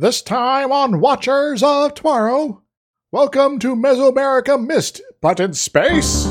This time on Watchers of Tomorrow, welcome to Mesoamerica Mist, but in space.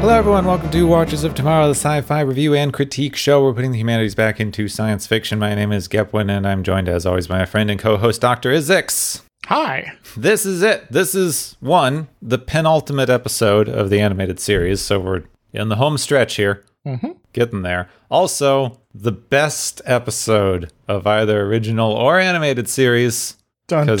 Hello, everyone. Welcome to Watchers of Tomorrow, the sci fi review and critique show. We're putting the humanities back into science fiction. My name is Gepwin, and I'm joined, as always, by my friend and co host, Dr. Izix. Hi. This is it. This is one, the penultimate episode of the animated series. So we're in the home stretch here, Mhm. getting there. Also, the best episode of either original or animated series because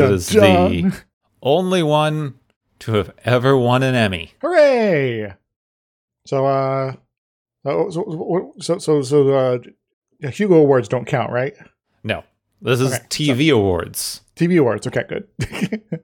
it dun, the only one to have ever won an Emmy. Hooray! So, uh, so, so, so, so, so uh, Hugo Awards don't count, right? No, this is Okay, TV awards. TV Awards, okay, good.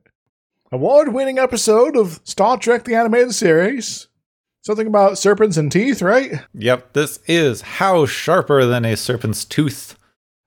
Award winning episode of Star Trek the Animated Series. Something about serpents and teeth, right? Yep, this is How Sharper Than a Serpent's Tooth.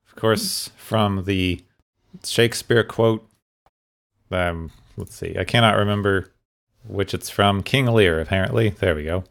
Of course, from the Shakespeare quote. Um, let's see, I cannot remember which it's from. King Lear, apparently. There we go.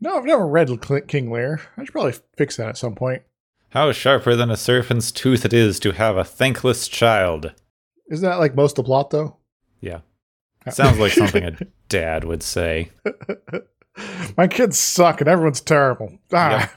No, I've never read King Lear. I should probably fix that at some point. How sharper than a serpent's tooth it is to have a thankless child. Isn't that like most of the plot, though? Yeah. Sounds like something a dad would say. My kids suck and everyone's terrible. Ah.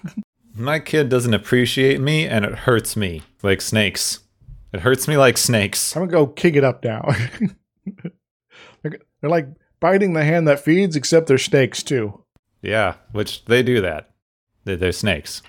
My kid doesn't appreciate me and it hurts me like snakes. It hurts me like snakes. I'm gonna go kick it up now. they're, they're like biting the hand that feeds, except they're snakes too. Yeah, which they do that. They're, they're snakes.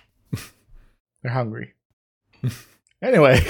They're hungry. anyway,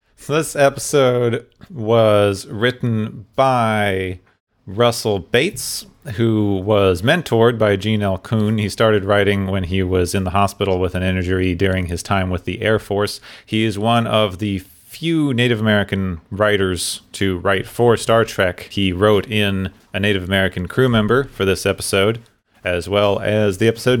So this episode was written by Russell Bates, who was mentored by Gene L. Coon. He started writing when he was in the hospital with an injury during his time with the Air Force. He is one of the few Native American writers to write for Star Trek. He wrote in a Native American crew member for this episode, as well as the episode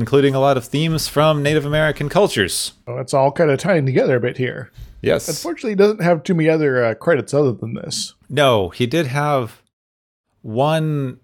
including a lot of themes from Native American cultures. well, it's all kind of tying together a bit here. Yes. Unfortunately, he doesn't have too many other uh, credits other than this. No, he did have one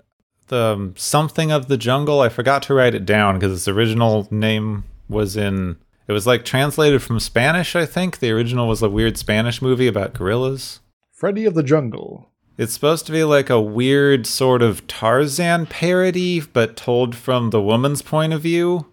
the um, something of the jungle. I forgot to write it down because its original name was in it was like translated from Spanish, I think. The original was a weird Spanish movie about gorillas. Freddy of the Jungle. It's supposed to be like a weird sort of Tarzan parody, but told from the woman's point of view.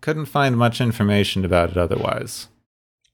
Couldn't find much information about it otherwise.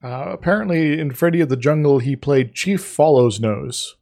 Uh, apparently, in Freddy of the Jungle, he played Chief Follows Nose.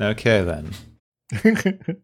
Okay then.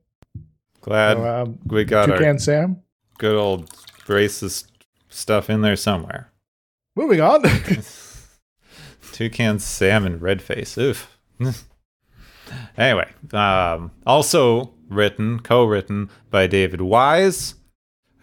Glad um, we got our Toucan Sam. good old racist stuff in there somewhere. Moving on. Toucan Sam and Redface. Oof. anyway, um, also written, co-written by David Wise,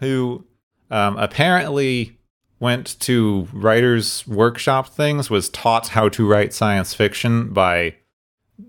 who um, apparently went to writers' workshop things, was taught how to write science fiction by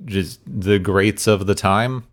just the greats of the time.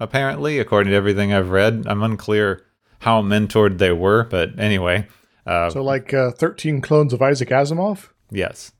Apparently, according to everything I've read, I'm unclear how mentored they were, but anyway. Uh, so, like uh, 13 clones of Isaac Asimov. Yes.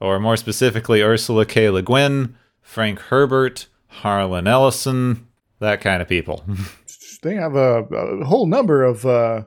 Or more specifically, Ursula K. Le Guin, Frank Herbert, Harlan Ellison, that kind of people. they have a, a whole number of uh,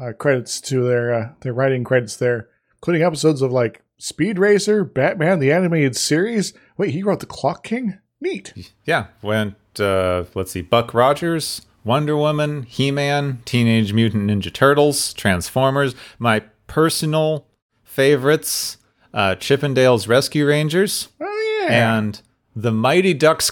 uh, credits to their uh, their writing credits there, including episodes of like Speed Racer, Batman the Animated Series. Wait, he wrote the Clock King. Neat. yeah, went, uh, let's see, Buck Rogers, Wonder Woman, He Man, Teenage Mutant Ninja Turtles, Transformers, my personal favorites, uh, Chip 'n Dale's Rescue Rangers, Oh yeah, and the Mighty Ducks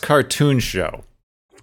cartoon show.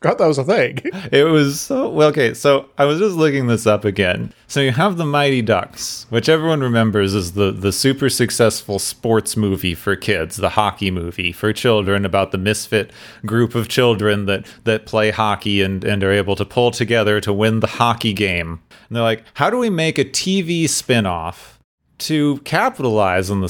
Forgot that was a thing. It was so well. Okay, so I was just looking this up again. So you have the Mighty Ducks, which everyone remembers is the the super successful sports movie for kids, the hockey movie for children about the misfit group of children that that play hockey and and are able to pull together to win the hockey game. And they're like, how do we make a TV spin-off to capitalize on the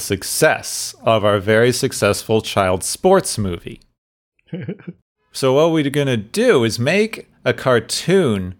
success of our very successful child sports movie? So what we're gonna do is make a cartoon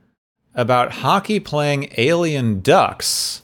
about hockey playing alien ducks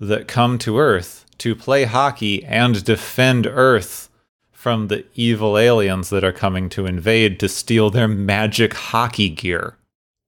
that come to Earth to play hockey and defend Earth from the evil aliens that are coming to invade to steal their magic hockey gear.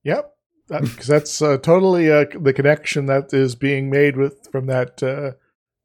Yep, because that's uh, totally uh, the connection that is being made with from that, uh,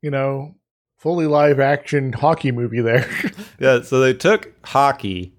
you know, fully live action hockey movie there. Yeah, so they took hockey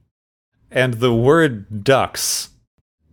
and the word ducks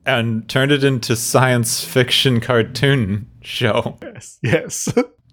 and turned it into science fiction cartoon show. yes, yes.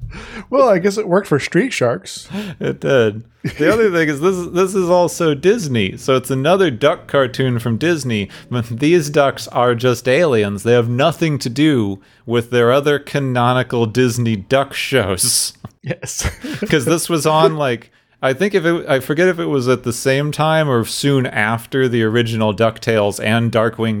well, I guess it worked for Street Sharks. It did. The other thing is this this is also Disney. So it's another duck cartoon from Disney, but these ducks are just aliens. They have nothing to do with their other canonical Disney duck shows. Yes. Because this was on like I think if it I forget if it was at the same time or soon after the original DuckTales and Darkwing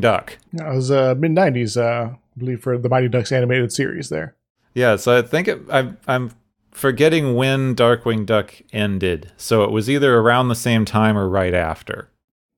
Duck. It was uh, mid '90s, uh, I believe, for the Mighty Ducks animated series. There. Yeah, so I think it, I, I'm forgetting when Darkwing Duck ended. So it was either around the same time or right after.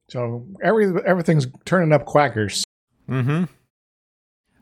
So every everything's turning up quackers. Mm-hmm.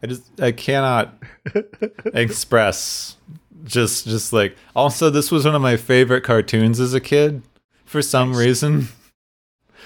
I just I cannot express just just like also this was one of my favorite cartoons as a kid for some reason.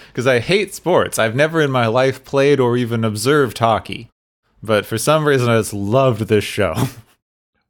Because I hate sports. I've never in my life played or even observed hockey. But for some reason I just loved this show.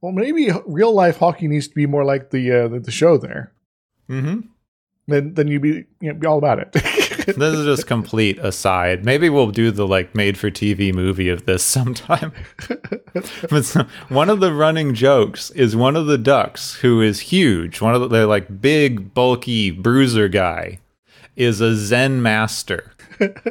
Well, maybe real life hockey needs to be more like the uh, the, the show there. mm-hmm. Then then you'd be you know, be all about it. This is just complete aside. Maybe we'll do the like made for TV movie of this sometime. but one of the running jokes is one of the ducks who is huge, one of the like big, bulky bruiser guy, is a Zen master.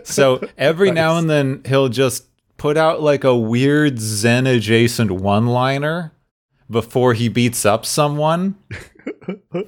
So every now and then he'll just put out like a weird Zen adjacent one liner before he beats up someone.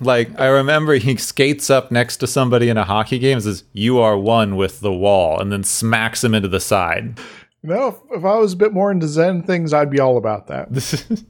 Like I remember he skates up next to somebody in a hockey game and says, You are one with the wall, and then smacks him into the side. you know, if, if I was a bit more into Zen things, I'd be all about that.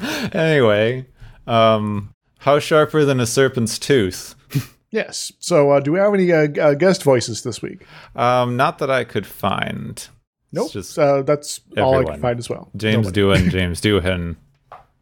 anyway, um how sharper than a serpent's tooth? Yes. So, uh, do we have any uh, uh, guest voices this week? Um, not that I could find. Nope. It's just uh, that's all I everyone. can find as well. James Nobody. Doohan, James Doohan.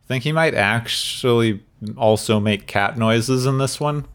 Think he might actually also make cat noises in this one.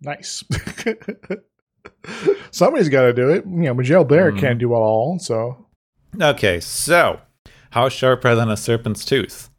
Nice. Somebody's got to do it. You know, Majel Bear Hmm. can't do it all. So, Okay, so how sharper than a serpent's tooth?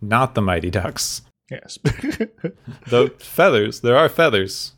Not the Mighty Ducks. yes. the feathers, there are feathers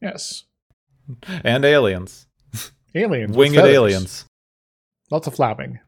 yes. and aliens, Aliens. winged aliens. Lots of flapping.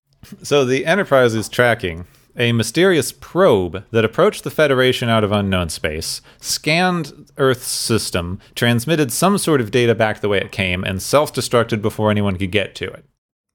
So the Enterprise is tracking a mysterious probe that approached the Federation out of unknown space, scanned Earth's system, transmitted some sort of data back the way it came, and self destructed before anyone could get to it.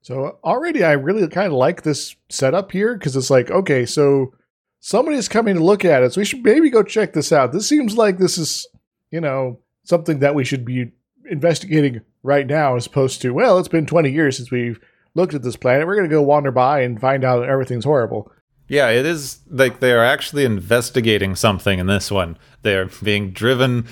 So already, I really kind of like this setup here because it's like, okay, so somebody's coming to look at so we should maybe go check this out. This seems like this is, you know, something that we should be investigating right now, as opposed to, well, it's been 20 years since we've looked at this planet. We're going to go wander by and find out everything's horrible. Yeah, it is like they are actually investigating something in this one. They're being driven.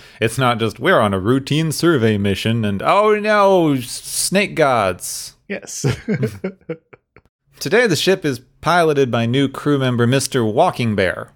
It's not just we're on a routine survey mission and oh no, snake gods. Yes. Today the ship is piloted by new crew member Mr. Walking Bear,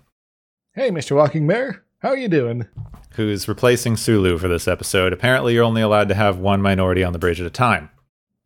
hey, Mr. Walking Bear, how are you doing? who's replacing Sulu for this episode. Apparently you're only allowed to have one minority on the bridge at a time.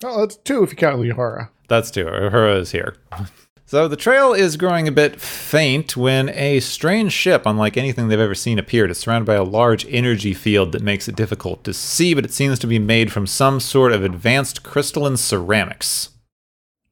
Oh, that's two if you count Uhura. That's two. Uhura is here. So the trail is growing a bit faint when a strange ship, unlike anything they've ever seen, appeared. It's surrounded by a large energy field that makes it difficult to see, but it seems to be made from some sort of advanced crystalline ceramics.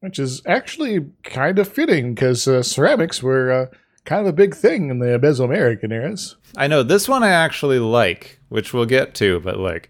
Which is actually kind of fitting because uh, ceramics were uh, kind of a big thing in the Mesoamerican eras. I know this one I actually like, which we'll get to, but like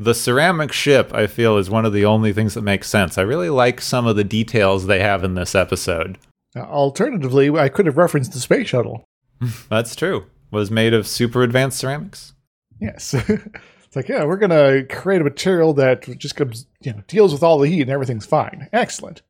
the ceramic ship, I feel is one of the only things that makes sense. I really like some of the details they have in this episode. Uh, alternatively, I could have referenced the space shuttle. That's true. Was made of super advanced ceramics. Yes. it's like, yeah, we're going to create a material that just comes, you know, deals with all the heat and everything's fine. Excellent.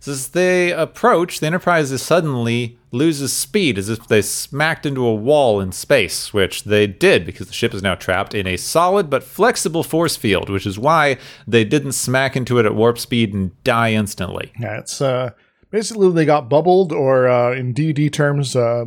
So as they approach, the Enterprise is suddenly loses speed as if they smacked into a wall in space, which they did because the ship is now trapped in a solid but flexible force field, which is why they didn't smack into it at warp speed and die instantly. Yeah, it's uh, basically they got bubbled, or uh, in D&D terms, uh,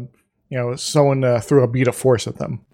you know, someone uh, threw a bead of force at them.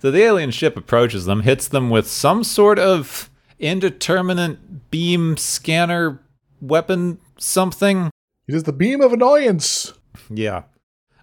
So the alien ship approaches them, hits them with some sort of indeterminate beam scanner weapon something. It is the beam of annoyance. Yeah.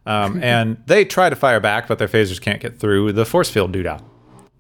Um, and they try to fire back, but their phasers can't get through the force field doodah.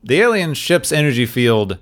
The alien ship's energy field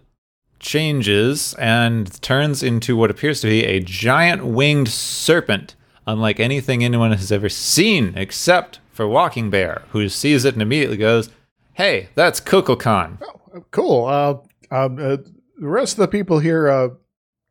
changes and turns into what appears to be a giant winged serpent, unlike anything anyone has ever seen, except for Walking Bear, who sees it and immediately goes, Hey, that's Kukulkan. Oh, cool. Uh, um, uh, the rest of the people here uh,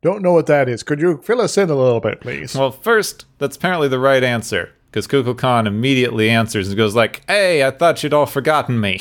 don't know what that is. Could you fill us in a little bit, please? Well, first, that's apparently the right answer, because Kukulkan Khan immediately answers and goes like, Hey, I thought you'd all forgotten me.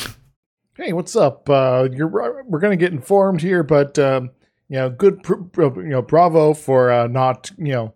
hey, what's up? Uh, you're we're gonna get informed here, but um, you know, good, pr- pr- you know, bravo for uh, not you know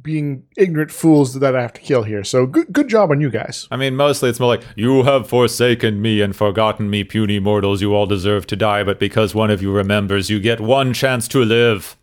being ignorant fools that I have to kill here. So good, good job on you guys. I mean, mostly it's more like, You have forsaken me and forgotten me, puny mortals. You all deserve to die, but because one of you remembers, you get one chance to live.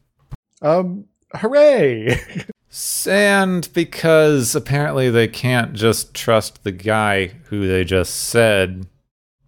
Um, hooray! And because apparently they can't just trust the guy who they just said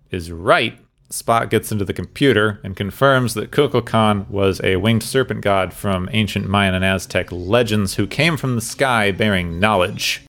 is right, Spock gets into the computer and confirms that Kukulkan was a winged serpent god from ancient Mayan and Aztec legends who came from the sky bearing knowledge.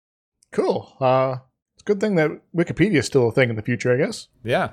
cool. Uh, it's a good thing that Wikipedia is still a thing in the future, I guess. Yeah.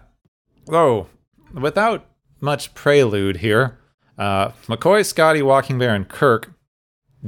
Oh, without much prelude here, uh, McCoy, Scotty, Walking Bear, and Kirk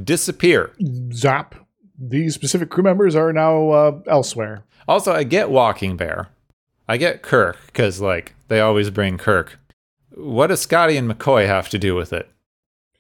disappear. Zap. These specific crew members are now uh, elsewhere. Also, I get Walking Bear. I get Kirk, because, like, they always bring Kirk. What does Scotty and McCoy have to do with it?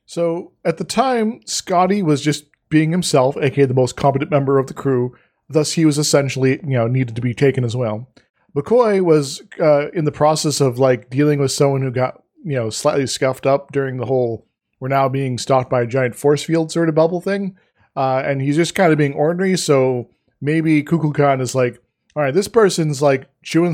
So at the time, Scotty was just being himself, aka the most competent member of the crew. Thus, he was essentially, you know, needed to be taken as well. McCoy was uh, in the process of like dealing with someone who got, you know, slightly scuffed up during the whole "we're now being stalked by a giant force field" sort of bubble thing, uh, and he's just kind of being ornery. So maybe Kukulkan is like, "All right, this person's like chewing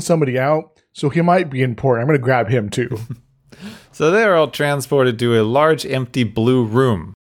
somebody out, so he might be important. I'm going to grab him too." So they are all transported to a large empty blue room.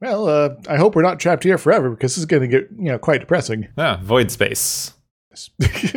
Well, uh, I hope we're not trapped here forever because this is going to get you know quite depressing. Yeah, void space.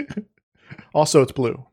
also, it's blue.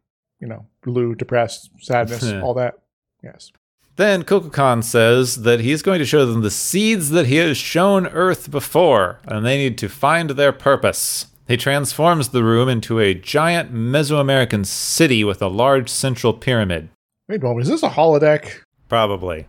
You know, blue, depressed, sadness, all that. Yes. Then Kukulkan says that he's going to show them the seeds that he has shown Earth before, and they need to find their purpose. He transforms the room into a giant Mesoamerican city with a large central pyramid. Wait a. Is this a holodeck? Probably.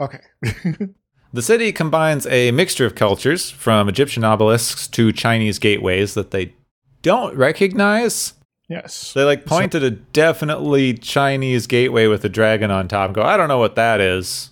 Okay. The city combines a mixture of cultures, from Egyptian obelisks to Chinese gateways that they don't recognize. Yes. They like point at a definitely Chinese gateway with a dragon on top and go, I don't know what that is.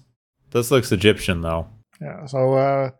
This looks Egyptian though. Yeah. So, uh,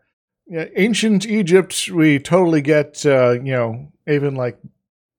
yeah, ancient Egypt, we totally get. Uh, you know, even like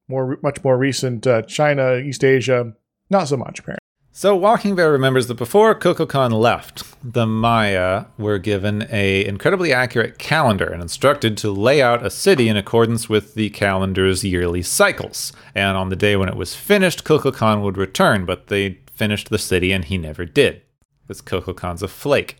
more, much more recent uh, China, East Asia, not so much apparently. So Walking Bear remembers that before Kukulkan left, the Maya were given a incredibly accurate calendar and instructed to lay out a city in accordance with the calendar's yearly cycles. And on the day when it was finished, Kukulkan would return, but they finished the city and he never did. Because Kukulkan's a flake.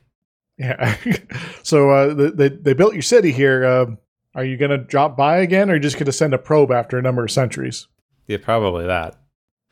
Yeah. so uh, they they built your city here. Uh, are you going to drop by again, or are you just going to send a probe after a number of centuries? Yeah, probably that.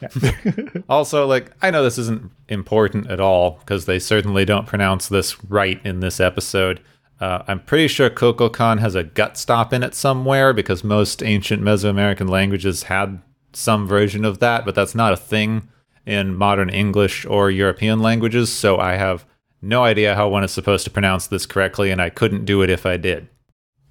Yeah. Also, like, I know this isn't important at all because they certainly don't pronounce this right in this episode. Uh, I'm pretty sure Kukulkan has a glottal stop in it somewhere because most ancient Mesoamerican languages had some version of that, but that's not a thing in modern English or European languages, so I have no idea how one is supposed to pronounce this correctly, and I couldn't do it if I did.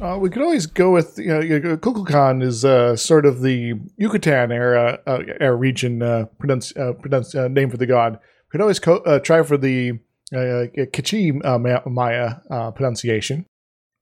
Uh, we could always go with you know, Kukulkan is uh, sort of the Yucatan era, uh, era region uh, pronounce, uh, pronounce, uh, name for the god. We could always co- uh, try for the uh, K'iche' uh, Maya uh, pronunciation.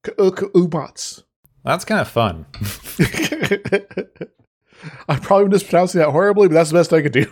Ubats. That's kind of fun. I'm probably mispronouncing that horribly, but that's the best I could do.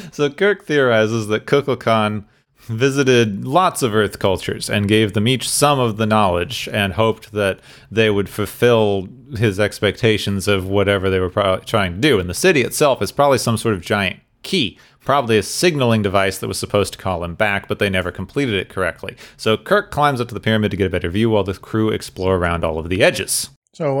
So Kirk theorizes that Kukulkan visited lots of Earth cultures and gave them each some of the knowledge and hoped that they would fulfill his expectations of whatever they were pro- trying to do. And the city itself is probably some sort of giant key, probably a signaling device that was supposed to call him back, but they never completed it correctly. So Kirk climbs up to the pyramid to get a better view while the crew explore around all of the edges. So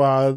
uh,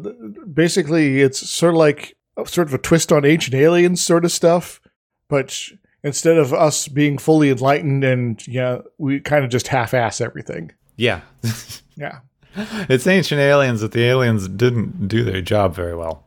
basically, it's sort of like sort of a twist on Ancient Aliens sort of stuff. but instead of us being fully enlightened and yeah, we kind of just half-ass everything. Yeah. Yeah. it's ancient aliens that the aliens didn't do their job very well.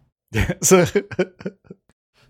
so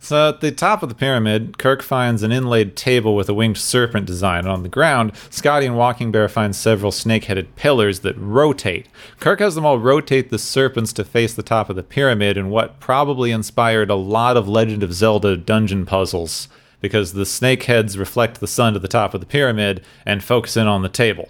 So at the top of the pyramid, Kirk finds an inlaid table with a winged serpent design. And on the ground, Scotty and Walking Bear find several snake-headed pillars that rotate. Kirk has them all rotate the serpents to face the top of the pyramid in what probably inspired a lot of Legend of Zelda dungeon puzzles, because the snake heads reflect the sun to the top of the pyramid and focus in on the table.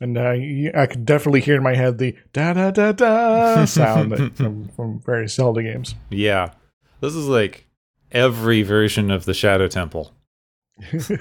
and uh, I could definitely hear in my head the da da da da sound that, from from various Zelda games. Yeah. This is like every version of the Shadow Temple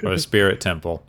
or Spirit Temple.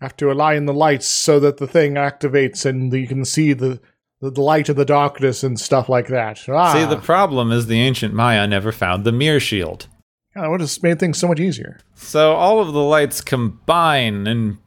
Have to align the lights so that the thing activates and you can see the the light of the darkness and stuff like that. Ah, See, the problem is the ancient Maya never found the mirror shield. That would have made things so much easier. So all of the lights combine in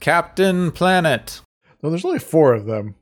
Captain Planet. No, there's only four of them.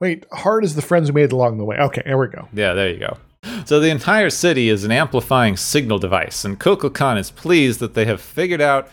Wait, hard is the friends we made along the way. Okay, here we go. Yeah, there you go. So the entire city is an amplifying signal device, and Kukulkan is pleased that they have figured out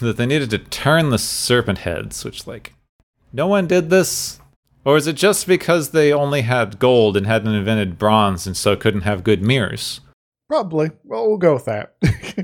that they needed to turn the serpent heads, which, like, no one did this? Or is it just because they only had gold and hadn't invented bronze and so couldn't have good mirrors? Probably. Well, we'll go with that.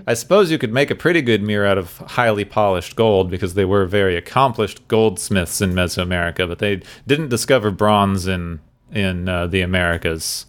I suppose you could make a pretty good mirror out of highly polished gold because they were very accomplished goldsmiths in Mesoamerica, but they didn't discover bronze in in uh, the Americas.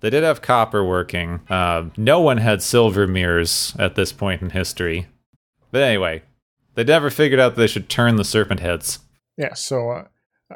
They did have copper working. Uh, no one had silver mirrors at this point in history. But anyway, they never figured out that they should turn the serpent heads. yeah, so uh,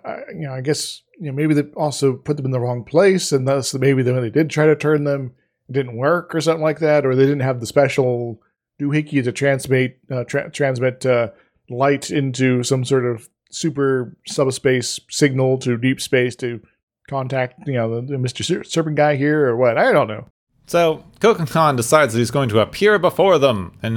I, you know, I guess you know maybe they also put them in the wrong place, and thus maybe when they did try to turn them, didn't work or something like that, or they didn't have the special doohickey to transmit uh, tra- transmit uh, light into some sort of super subspace signal to deep space to contact you know the, the Mr. Ser- Serpent guy here or what? I don't know. So, Kukulkan decides that he's going to appear before them, and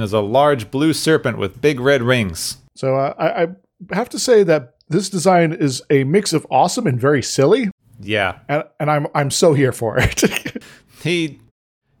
is a large blue serpent with big red rings. So uh, I, I have to say that this design is a mix of awesome and very silly, Yeah, and, and I'm I'm so here for it. he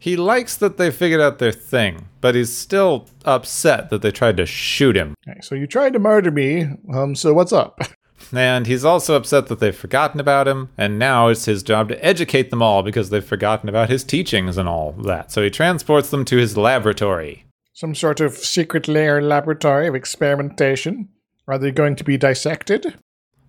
he likes that they figured out their thing, but he's still upset that they tried to shoot him. okay, so you tried to murder me. Um, so what's up? And he's also upset that they've forgotten about him, and now it's his job to educate them all because they've forgotten about his teachings and all that. So he transports them to his laboratory. Some sort of secret lair laboratory of experimentation. Are they going to be dissected?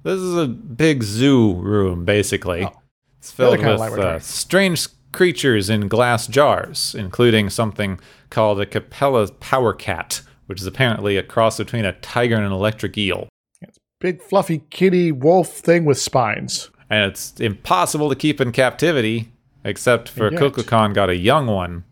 This is a big zoo room, basically. Oh. It's filled Another kind of with uh, strange creatures in glass jars, including something called a Capellan power cat, which is apparently a cross between a tiger and an electric eel. It's big fluffy kitty wolf thing with spines. And it's impossible to keep in captivity, except for Kukulkan got a young one,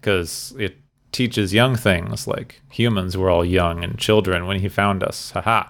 because it teaches young things like humans were all young and children when he found us. Haha.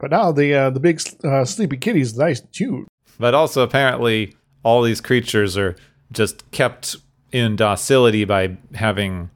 But now the uh, the big uh, sleepy kitty's nice and cute. But also, apparently, all these creatures are just kept in docility by having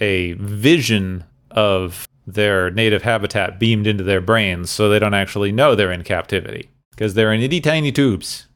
a vision of their native habitat beamed into their brains, so they don't actually know they're in captivity because they're in itty tiny tubes.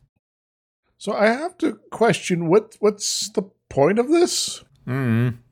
So I have to question what what's the point of this? Mm.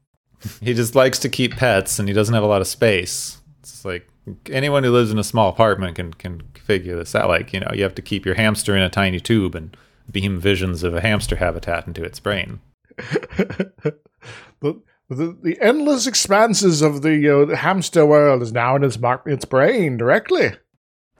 He just likes to keep pets, and he doesn't have a lot of space. It's like anyone who lives in a small apartment can can figure this out. Like you know, you have to keep your hamster in a tiny tube and beam visions of a hamster habitat into its brain. the, the the endless expanses of the, uh, the hamster world is now in its its brain directly.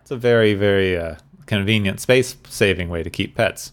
It's a very very uh, convenient space saving way to keep pets.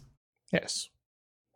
Yes,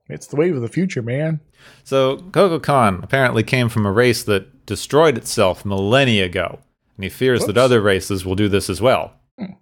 it's the wave of the future, man. So Kukulkan apparently came from a race that destroyed itself millennia ago, and he fears that other races will do this as well.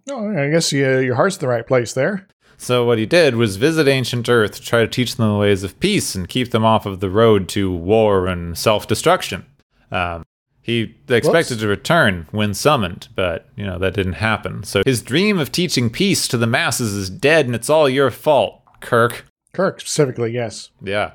Oh, I guess you, your heart's in the right place there. So what he did was visit ancient Earth to try to teach them the ways of peace and keep them off of the road to war and self-destruction. Um, he expected Whoops. to return when summoned, but you know that didn't happen. So his dream of teaching peace to the masses is dead, and it's all your fault, Kirk. Kirk specifically, yes. Yeah.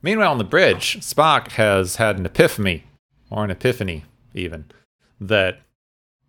Meanwhile, on the bridge, Spock has had an epiphany, or an epiphany, even, that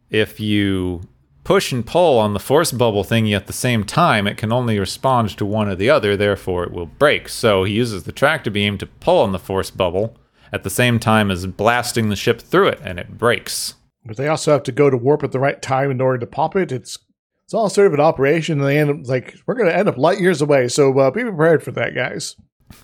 if you push and pull on the force bubble thingy at the same time, it can only respond to one or the other, therefore it will break. So he uses the tractor beam to pull on the force bubble, at the same time as blasting the ship through it, and it breaks. But they also have to go to warp at the right time in order to pop it. It's it's all sort of an operation, and they end up like we're going to end up light years away. So uh, be prepared for that, guys.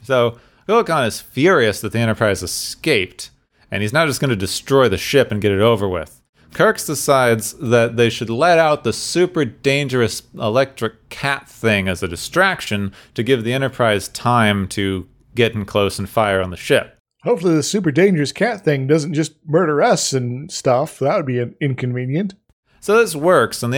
So Kukulkan is furious that the Enterprise escaped, and he's now just going to destroy the ship and get it over with. Kirk decides that they should let out the super dangerous electric cat thing as a distraction to give the Enterprise time to get in close and fire on the ship. Hopefully, the super dangerous cat thing doesn't just murder us and stuff. That would be an inconvenient. So this works, and the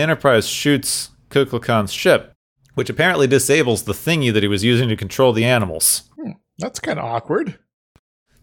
Enterprise shoots Kukulkan's ship, which apparently disables the thingy that he was using to control the animals. Hmm, that's kind of awkward.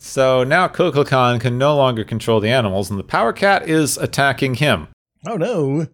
So now Kukulkan can no longer control the animals, and the Power Cat is attacking him. Oh no!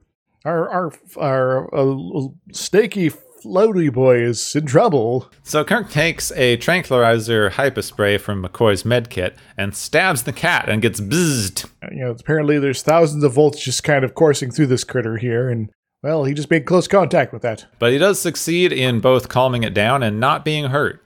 Our our our uh, snaky floaty boy is in trouble. So Kirk takes a tranquilizer hypospray from McCoy's medkit and stabs the cat and gets bzzed. You know, apparently there's thousands of volts just kind of coursing through this critter here, and well, he just made close contact with that. But he does succeed in both calming it down and not being hurt.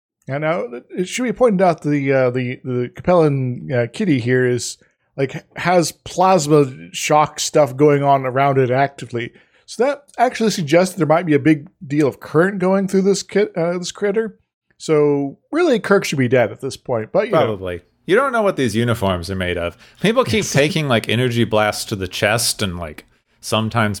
And now it should be pointed out the uh, the the Capellan uh, kitty here is like has plasma shock stuff going on around it actively. So that actually suggests there might be a big deal of current going through this kit, uh, this critter. So really, Kirk should be dead at this point. But you probably. Know. You don't know what these uniforms are made of. People keep taking like energy blasts to the chest and like sometimes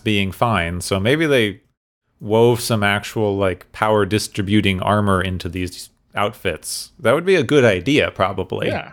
being fine. So maybe they wove some actual like power distributing armor into these outfits. That would be a good idea, probably. Yeah.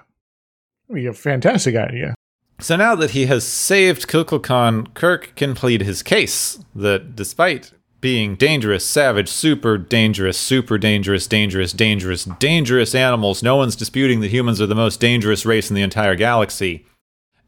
Be a fantastic idea. So now that he has saved Kukulkan, Kirk can plead his case that despite being dangerous, savage, super dangerous, super dangerous, dangerous, dangerous, dangerous animals, no one's disputing that humans are the most dangerous race in the entire galaxy.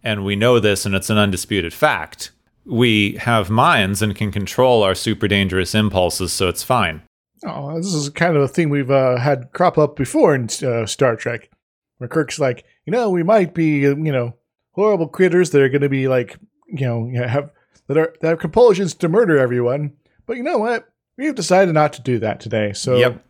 And we know this, and it's an undisputed fact. We have minds and can control our super dangerous impulses, so it's fine. Oh, this is kind of a thing we've uh, had crop up before in uh, Star Trek, where Kirk's like, you know, we might be, you know, horrible critters that are going to be like, you know, have that are that have compulsions to murder everyone. But you know what? We've decided not to do that today. So, yep.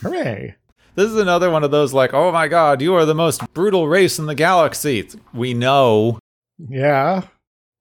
hooray! This is another one of those like, oh my god, you are the most brutal race in the galaxy. We know. Yeah.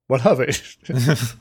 What of it?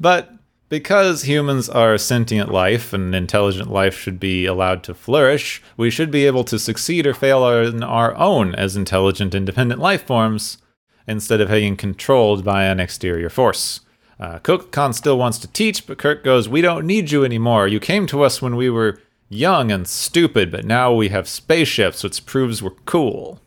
but because humans are sentient life and intelligent life should be allowed to flourish, we should be able to succeed or fail in our own as intelligent, independent life forms instead of being controlled by an exterior force. Uh, Khan still wants to teach, but Kirk goes, We don't need you anymore. You came to us when we were young and stupid, but now we have spaceships, which proves we're cool.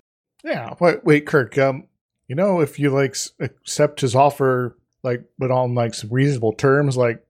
Yeah, wait, wait, Kirk. Um, you know, if you like accept his offer, like, but on like some reasonable terms, like,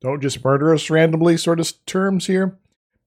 don't just murder us randomly, sort of terms here.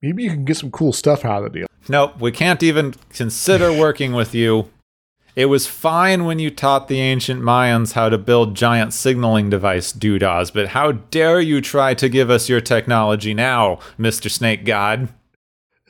Maybe you can get some cool stuff out of the deal. Nope, we can't even consider working with you. It was fine when you taught the ancient Mayans how to build giant signaling device doodahs, but how dare you try to give us your technology now, Mr. Snake God?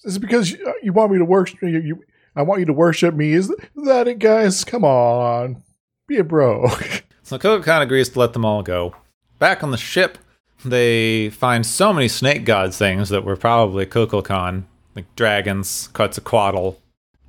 Is it because uh, you want me to work? you? you I want you to worship me. Is that it, guys? Come on, be a bro. so Kukulkan agrees to let them all go. Back on the ship, they find so many snake god things that were probably Kukulkan like dragons, Quetzalcoatl,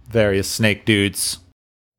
various snake dudes.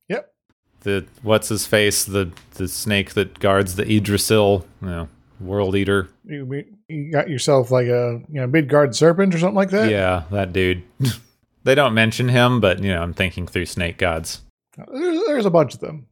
Yep. The what's his face? The the snake that guards the Yggdrasil, you know, world eater. You, you got yourself like a you know Midgard serpent or something like that. Yeah, that dude. they don't mention him, but you know, I'm thinking through snake gods. There's, a bunch of them.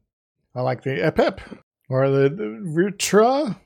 I like the Epep or the, the Rutra.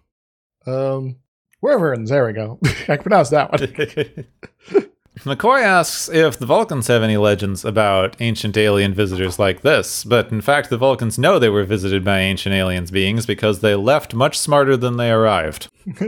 Um, wherever, there we go. I can pronounce that one. McCoy asks if the Vulcans have any legends about ancient alien visitors like this, but in fact, the Vulcans know they were visited by ancient aliens beings because they left much smarter than they arrived.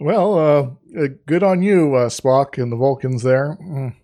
well, uh, uh, good on you, uh, Spock and the Vulcans there. Mm.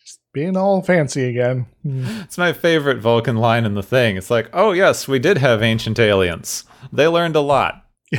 Just being all fancy again. Mm. It's my favorite Vulcan line in the thing. It's like, oh, yes, we did have ancient aliens. They learned a lot.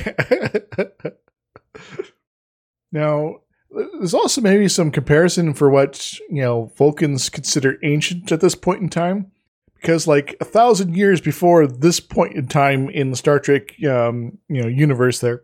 now, there's also maybe some comparison for what you know Vulcans consider ancient at this point in time, because like a thousand years before this point in time in the Star Trek um, you know universe, there,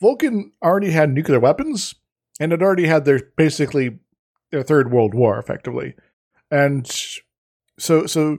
Vulcan already had nuclear weapons and had already had their basically their third world war, effectively. And so, so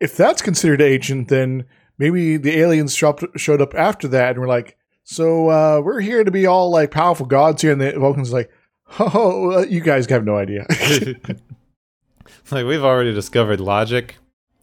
if that's considered ancient, then maybe the aliens showed up, showed up after that and were like, so uh, we're here to be all like powerful gods here, and the Vulcans like, oh, uh, you guys have no idea. like we've already discovered logic.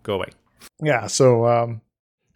Go away. yeah, so um,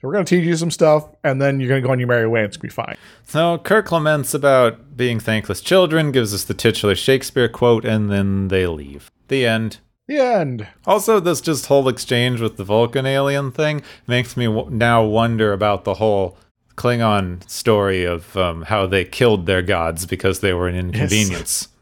we're gonna teach you some stuff, and then you're gonna go on your merry way, and it's gonna be fine. So Kirk laments about being thankless children, gives us the titular Shakespeare quote, and then they leave. The end. The end. Also, this just whole exchange with the Vulcan alien thing makes me w- now wonder about the whole Klingon story of um, how they killed their gods because they were an inconvenience.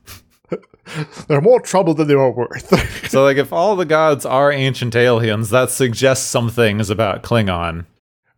They're more trouble than they are worth. so, like, if all the gods are ancient aliens, that suggests some things about Klingon.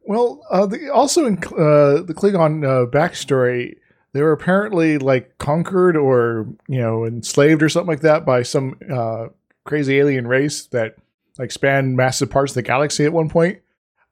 Well, uh, the, also in uh, the Klingon uh, backstory, they were apparently like conquered or you know enslaved or something like that by some uh, crazy alien race that like spanned massive parts of the galaxy at one point.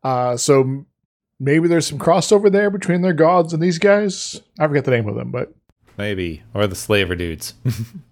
Uh, so maybe there's some crossover there between their gods and these guys. I forget the name of them, but Maybe. Or the slaver dudes.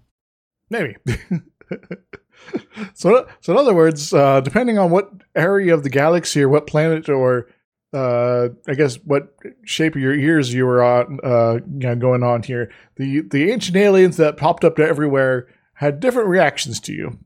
Maybe. so, so in other words, uh, depending on what area of the galaxy or what planet or uh, I guess what shape of your ears you were on, uh, you know, going on here, the the ancient aliens that popped up to everywhere had different reactions to you,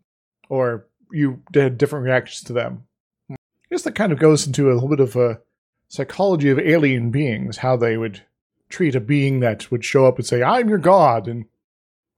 or you had different reactions to them. I guess that kind of goes into a little bit of a psychology of alien beings, how they would treat a being that would show up and say, "I'm your god," and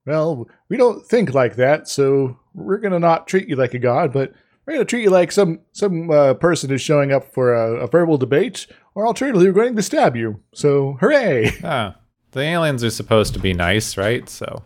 well, we don't think like that, so we're gonna not treat you like a god, but we're gonna treat you like some some uh, person is showing up for a, a verbal debate, or alternatively, we're going to stab you. So, hooray! ah, the aliens are supposed to be nice, right? So.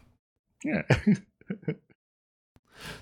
Yeah,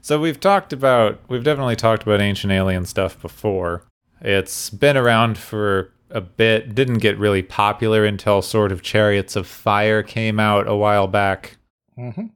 So we've talked about we've definitely talked about ancient alien stuff before. It's been around for a bit, didn't get really popular until sort of Chariots of Fire came out a while back. hmm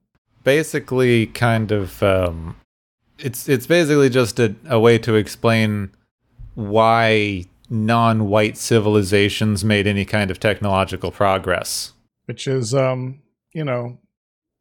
Basically kind of um it's it's basically just a, a way to explain why non-white civilizations made any kind of technological progress. which is um, you know,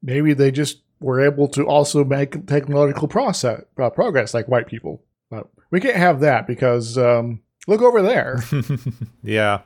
maybe they just were able to also make technological process uh, progress like white people, but we can't have that because um, look over there. yeah.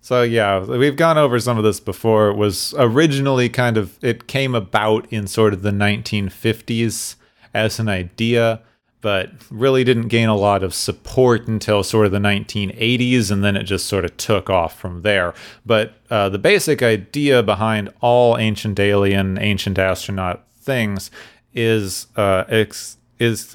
So yeah, we've gone over some of this before. It was originally kind of it came about in sort of the 1950s as an idea, but really didn't gain a lot of support until sort of the 1980s, and then it just sort of took off from there. But uh, the basic idea behind all ancient alien, ancient astronaut things is uh, is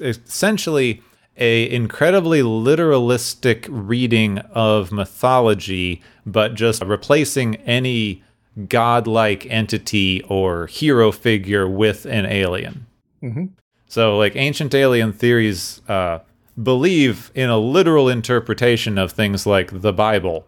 essentially a incredibly literalistic reading of mythology, but just replacing any godlike entity or hero figure with an alien. hmm So, like ancient alien theories uh, believe in a literal interpretation of things like the Bible,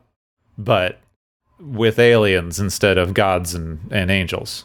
but with aliens instead of gods and, and angels.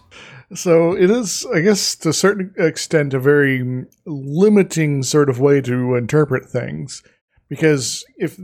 So it is, I guess, to a certain extent, a very limiting sort of way to interpret things, because if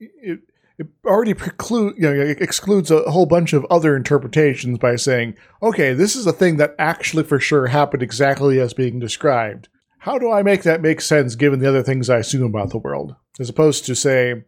it, it already preclude, you know, excludes a whole bunch of other interpretations by saying, okay, this is a thing that actually for sure happened exactly as being described. How do I make that make sense given the other things I assume about the world? As opposed to say,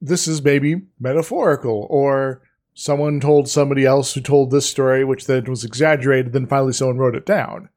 this is maybe metaphorical, or someone told somebody else who told this story, which then was exaggerated, then finally someone wrote it down.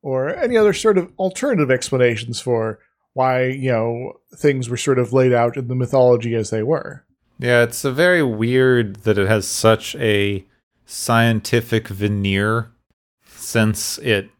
Or any other sort of alternative explanations for why, you know, things were sort of laid out in the mythology as they were. Yeah, it's a very weird that it has such a scientific veneer since it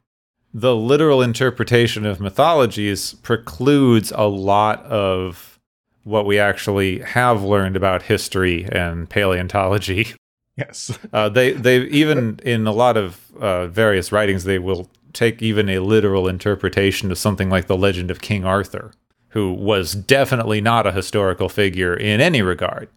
the literal interpretation of mythologies precludes a lot of what we actually have learned about history and paleontology. Yes. Uh, they they even in a lot of uh, various writings they will take even a literal interpretation of something like the legend of King Arthur, who was definitely not a historical figure in any regard.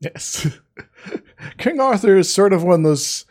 Yes. King Arthur is sort of one of those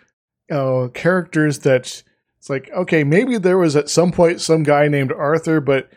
know, characters that it's like, okay, maybe there was at some point some guy named Arthur, but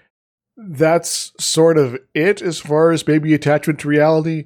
that's sort of it as far as maybe attachment to reality.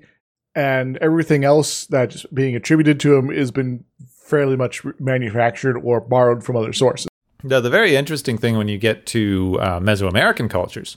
And everything else that's being attributed to him has been fairly much manufactured or borrowed from other sources. Now, the very interesting thing when you get to uh, Mesoamerican cultures,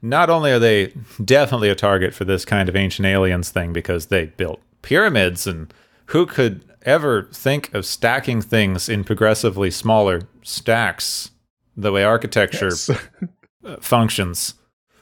not only are they definitely a target for this kind of ancient aliens thing because they built pyramids, and who could ever think of stacking things in progressively smaller stacks the way architecture Yes. uh, functions?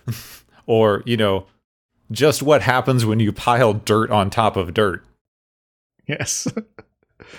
or, you know, just what happens when you pile dirt on top of dirt. yes.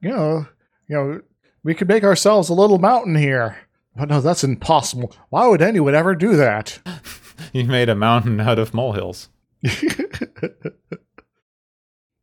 you know, you know, we could make ourselves a little mountain here. But no, that's impossible. Why would anyone ever do that? You made a mountain out of molehills.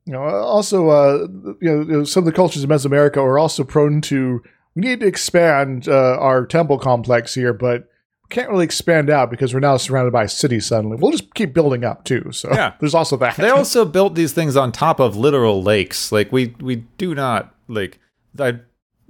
You know, also, uh, you know, some of the cultures of Mesoamerica are also prone to. We need to expand uh, our temple complex here, but we can't really expand out because we're now surrounded by cities. Suddenly, we'll just keep building up too. So Yeah. there's also that. they also built these things on top of literal lakes. Like we we do not like I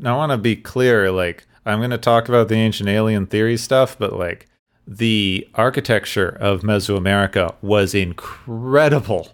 I want to be clear like I'm going to talk about the ancient alien theory stuff, but like the architecture of Mesoamerica was incredible.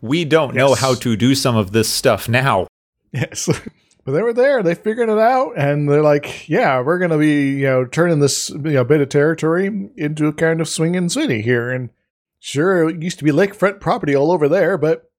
We don't know how to do some of this stuff now. Yes. But they were there. They figured it out, and they're like, "Yeah, we're going to be, you know, turning this, you know, bit of territory into a kind of swinging city here." And sure, it used to be lakefront property all over there, but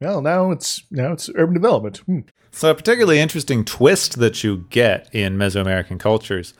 well, now it's now it's urban development. Hmm. So, a particularly interesting twist that you get in Mesoamerican cultures,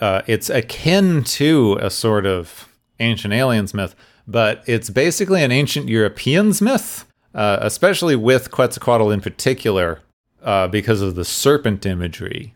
uh, it's akin to a sort of ancient aliens myth, but it's basically an ancient Europeans myth, uh, especially with Quetzalcoatl in particular, uh, because of the serpent imagery.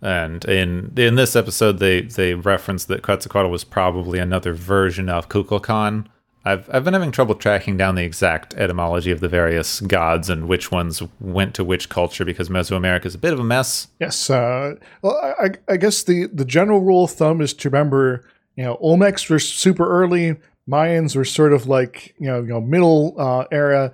And in in this episode, they they reference that Quetzalcoatl was probably another version of Kukulkan. I've I've been having trouble tracking down the exact etymology of the various gods and which ones went to which culture because Mesoamerica is a bit of a mess. Yes. Uh, well, I, I- guess the the general rule of thumb is to remember, you know, Olmecs were super early. Mayans were sort of like you know, you know, middle uh, era,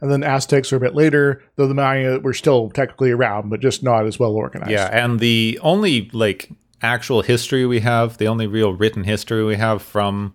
and then Aztecs were a bit later. Though the Maya were still technically around, but just not as well organized. Yeah, and the only like actual history we have, the only real written history we have from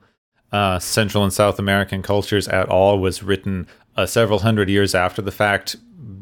uh, Central and South American cultures at all was written uh, several hundred years after the fact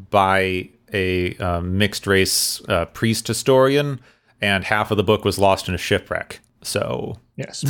by a uh, mixed race uh, priest historian, and half of the book was lost in a shipwreck. So Yes.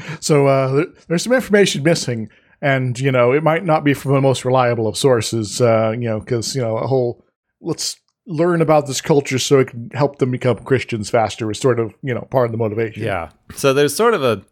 so uh, there's some information missing, and you know it might not be from the most reliable of sources. Uh, you know, because you know a whole let's learn about this culture so it can help them become Christians faster was sort of you know part of the motivation. Yeah. So there's sort of a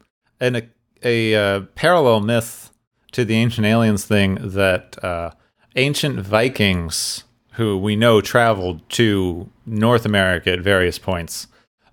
an, a, a uh, parallel myth to the ancient aliens thing that uh, ancient Vikings, who we know traveled to North America at various points,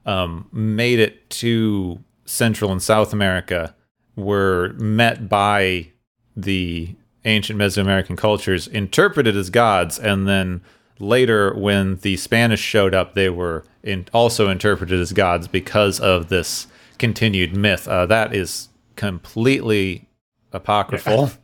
um, made it to Central and South America, were met by the ancient Mesoamerican cultures, interpreted as gods, and then later, when the Spanish showed up, they were in, also interpreted as gods because of this continued myth. Uh, that is completely apocryphal.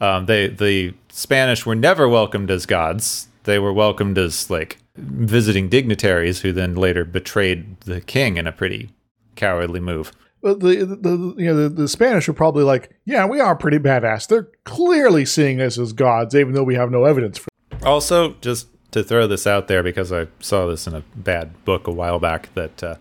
Um, they the Spanish were never welcomed as gods. They were welcomed as like visiting dignitaries who then later betrayed the king in a pretty cowardly move. But the, the, you know the, the Spanish were probably like, yeah, we are pretty badass. They're clearly seeing us as gods, even though we have no evidence for. Also, just to throw this out there because I saw this in a bad book a while back that uh,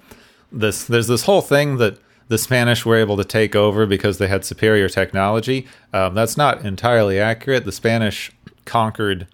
this there's this whole thing that the Spanish were able to take over because they had superior technology. Um, that's not entirely accurate. The Spanish conquered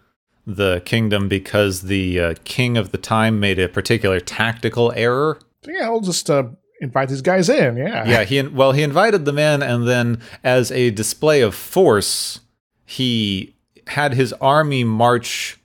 the kingdom because the uh, king of the time made a particular tactical error. Yeah, we'll just uh, invite these guys in. Yeah. Yeah, he well he invited them in, and then as a display of force, he had his army march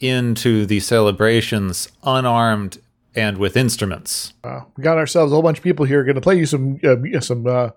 into the celebrations unarmed and with instruments. Uh, we got ourselves a whole bunch of people here going to play you some uh, some uh,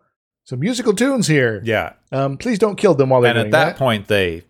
some musical tunes here. Yeah, Um, please don't kill them while they're and at doing that point, they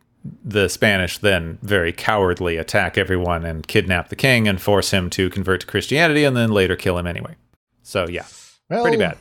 the Spanish then very cowardly attack everyone and kidnap the king and force him to convert to Christianity, and then later kill him anyway. So yeah, Well, pretty bad.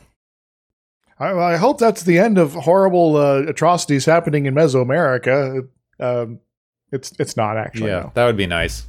I, I hope that's the end of horrible uh, atrocities happening in Mesoamerica. Um, it's it's not actually. yeah no. that would be nice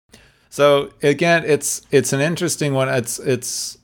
so again it's it's an interesting one it's it's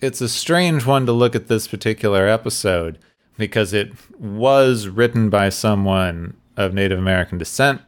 it's a strange one to look at this particular episode because it was written by someone of native american descent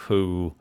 who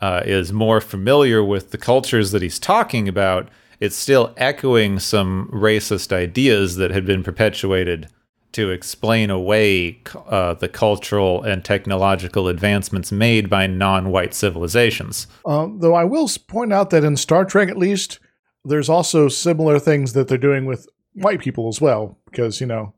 uh, is more familiar with the cultures that he's talking about it's still echoing some racist ideas that had been perpetuated to explain away uh, the cultural and technological advancements made by non-white civilizations. Um, though I will point out that in Star Trek, at least, there's also similar things that they're doing with white people as well, because you know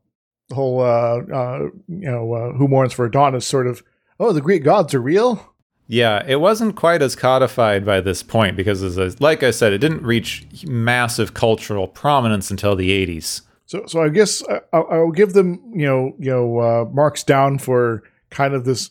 whole uh, uh, you know uh, who mourns for Adonis sort of oh the Greek gods are real. Yeah, it wasn't quite as codified by this point because, as I, like I said, it didn't reach massive cultural prominence until the '80s. So, so I guess I, I'll give them, you know, you know, uh, marks down for kind of this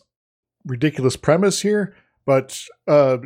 ridiculous premise here, but uh,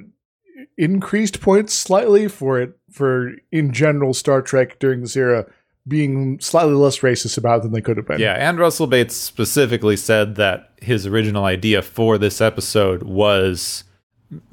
increased points slightly for it for in general Star Trek during this era being slightly less racist about it than they could have been. Yeah, and Russell Bates specifically said that his original idea for this episode was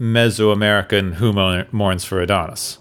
Mesoamerican Who Mourns for Adonis.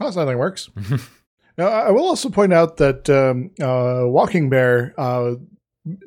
Oh, so that works. Now, I will also point out that um, uh, Walking Bear uh,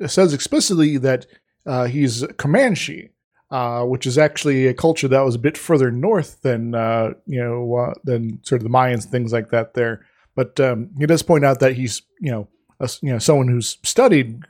says explicitly that uh, he's Comanche, uh, which is actually a culture that was a bit further north than uh, you know uh, than sort of the Mayans and things like that. There, but um, he does point out that he's you know a, you know someone who's studied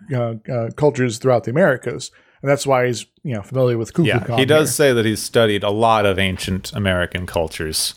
cultures throughout the Americas. And that's why he's, you know, familiar with Kukulkan. Yeah, he does say that he's studied a lot of ancient American cultures.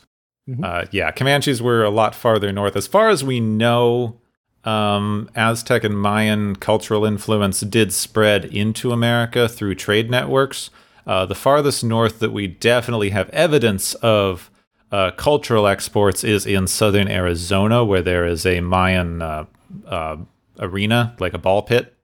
Mm-hmm. Uh, yeah, Comanches were a lot farther north. As far as we know, um, Aztec and Mayan cultural influence did spread into America through trade networks. Uh, the farthest north that we definitely have evidence of uh, cultural exports is in southern Arizona, where there is a Mayan uh, uh, arena, like a ball pit.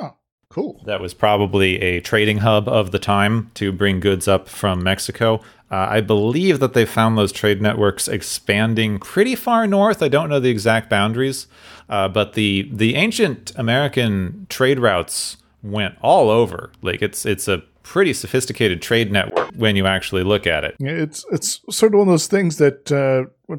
Oh, cool. That was probably a trading hub of the time to bring goods up from Mexico. Uh, I believe that they found those trade networks expanding pretty far north. I don't know the exact boundaries, uh, but the the ancient American trade routes went all over. Like it's it's a pretty sophisticated trade network when you actually look at it. It's it's sort of one of those things that uh, when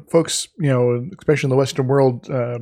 folks, you know, especially in the Western world, uh,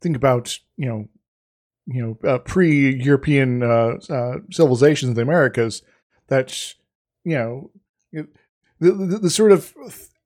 think about, you know, you know, uh, pre-European uh, uh, civilizations in the Americas, that you know. The, the, the sort of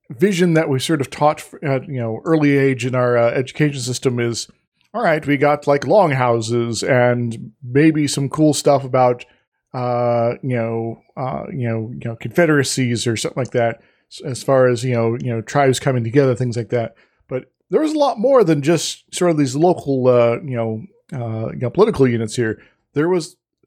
vision that we sort of taught at you know early age in our uh, education system is all right we got like longhouses and maybe some cool stuff about uh you know uh you know you know confederacies or something like that as far as you know you know tribes coming together things like that but there was a lot more than just sort of these local uh you know uh you know political units here there was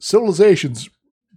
civilizations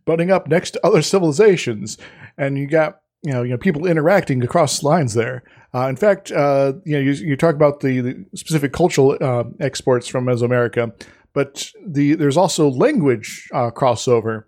butting up next to other civilizations and you got you know, you know, people interacting across lines there. Uh, in fact, uh, you know, you, you talk about the, the specific cultural uh, exports from Mesoamerica, but the there's also language uh, crossover.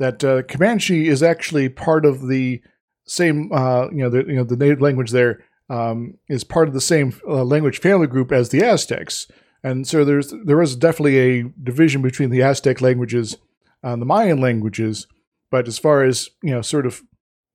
That uh, Comanche is actually part of the same, uh, you know, the you know the native language there um, is part of the same language family group as the Aztecs, and so there's there was definitely a division between the Aztec languages and the Mayan languages. But as far as you know, sort of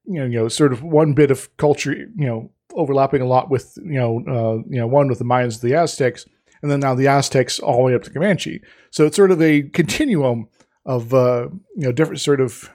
you know, you know, sort of one bit of culture, you know, overlapping a lot with, you know, uh, you know, one with the Mayans, the Aztecs, and then now the Aztecs all the way up to Comanche. So it's sort of a continuum of, uh, you know, different sort of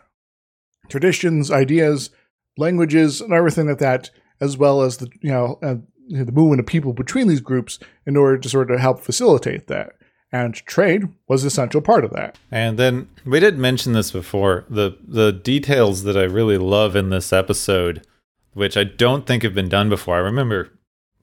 traditions, ideas, languages, and everything like that, as well as the, you know, uh, the movement of people between these groups in order to sort of help facilitate that and trade was an essential part of that. And then we did mention this before the the details that I really love in this episode, which I don't think have been done before. I remember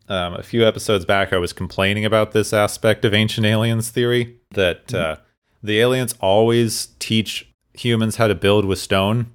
um, a few episodes back I was complaining about this aspect of ancient aliens theory that mm-hmm. uh, the aliens always teach humans how to build with stone.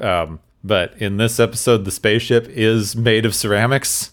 Um, but in this episode, the spaceship is made of ceramics.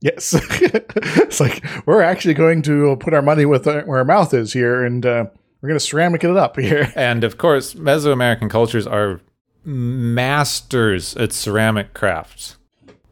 Yes, it's like we're actually going to put our money with where our mouth is here, and uh, we're going to ceramic it up here. And of course, Mesoamerican cultures are masters at ceramic crafts.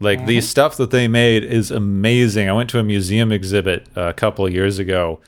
Like mm-hmm. the stuff that they made is amazing. I went to a museum exhibit a couple years ago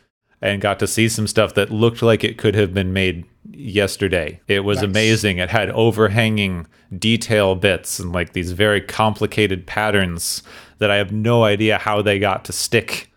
and got to see some stuff that looked like it could have been made yesterday. It was nice. amazing. It had overhanging detail bits and like these very complicated patterns that I have no idea how they got to stick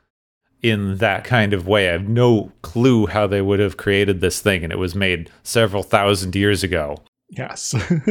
in that kind of way. I have no clue how they would have created this thing, and it was made several thousand years ago. Yes.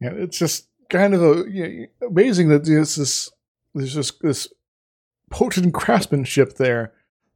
yeah, it's just kind of a, you know, amazing that this is there's just this potent craftsmanship there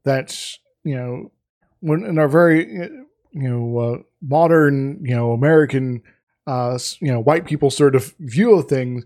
that you know when in our very you know uh, modern you know American uh, you know white people sort of view of things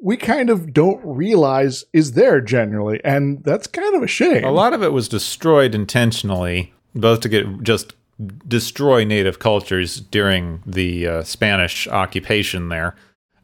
we kind of don't realize is there generally and that's kind of a shame A lot of it was destroyed intentionally, both to get just destroy native cultures during the uh, Spanish occupation there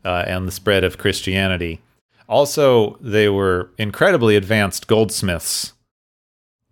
uh, and the spread of Christianity. Also, they were incredibly advanced goldsmiths,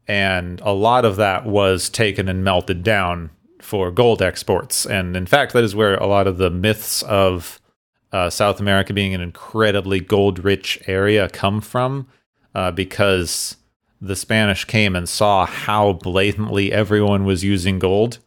and a lot of that was taken and melted down for gold exports. And in fact, that is where a lot of the myths of uh, South America being an incredibly gold rich area come from, uh, because the Spanish came and saw how blatantly everyone was using gold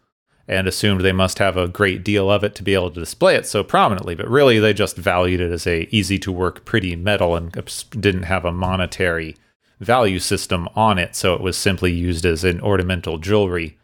and assumed they must have a great deal of it to be able to display it so prominently. But really, they just valued it as a easy to work, pretty metal and didn't have a monetary value system on it. So it was simply used as an ornamental jewelry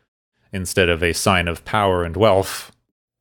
instead of a sign of power and wealth.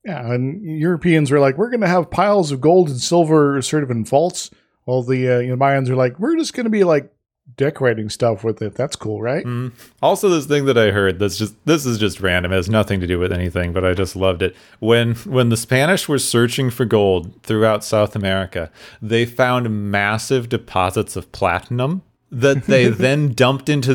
Yeah, and Europeans were like, we're going to have piles of gold and silver sort of in vaults. While the uh, you know, Mayans are like, we're just going to be like decorating stuff with it. That's cool, right? Mm. Also, this thing that I heard that's just this is just random. It has nothing to do with anything, but I just loved it. When when the Spanish were searching for gold throughout South America, they found massive deposits of platinum that they then dumped into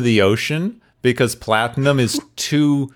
the ocean because platinum is too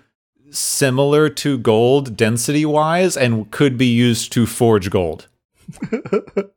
similar to gold density wise and could be used to forge gold.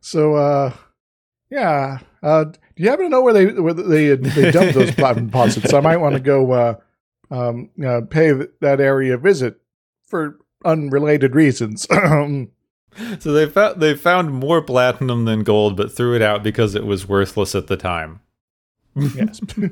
So, uh, yeah. Uh, do you happen to know where they where they they dumped those platinum deposits? I might want to go uh, um, uh, pay that area a visit for unrelated reasons. So they found they found more platinum than gold, but threw it out because it was worthless at the time. yes.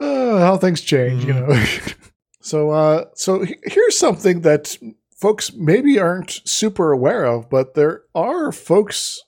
uh, how things change, you know. so, uh, so here's something that folks maybe aren't super aware of, but there are folks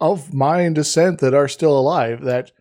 of Mayan descent that are still alive that,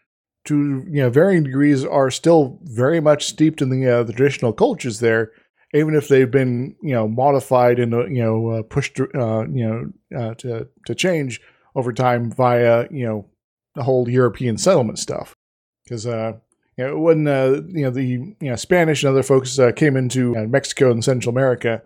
to you know, varying degrees, are still very much steeped in the uh, the traditional cultures there. Even if they've been, you know, modified and uh, you know uh, pushed, uh, you know, uh, to to change over time via, you know, the whole European settlement stuff. Because uh, you know, when uh, you know the you know Spanish and other folks uh, came into uh, Mexico and Central America,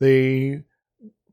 they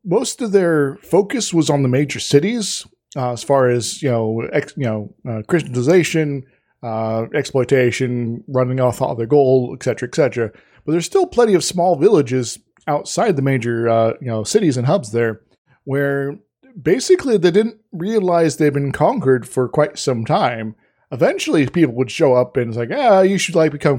most of their focus was on the major cities uh, as far as you know, ex, you know, uh, Christianization, uh, exploitation, running off all their gold, etc., etc. But there's still plenty of small villages outside the major uh, you know cities and hubs there, where basically they didn't realize they've been conquered for quite some time. Eventually, people would show up and it's like, ah, you should like become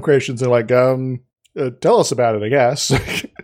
Christians. They're like, um, uh, tell us about it, I guess.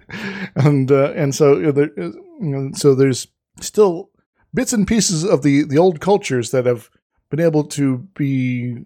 and uh, and so uh, you know, so there's still bits and pieces of the the old cultures that have been able to be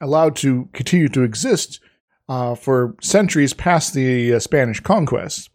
allowed to continue to exist uh, for centuries past the uh, Spanish conquest.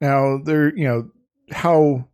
Now, there, you know, how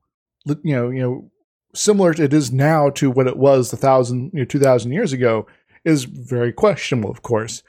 you know, you know, similar it is now to what it was a thousand, you know, two thousand years ago is very questionable, of course.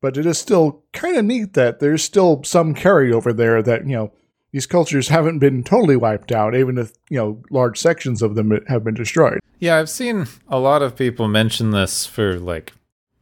But it is still kind of neat that there's still some carryover there that you know these cultures haven't been totally wiped out, even if you know large sections of them have been destroyed. Yeah, I've seen a lot of people mention this for like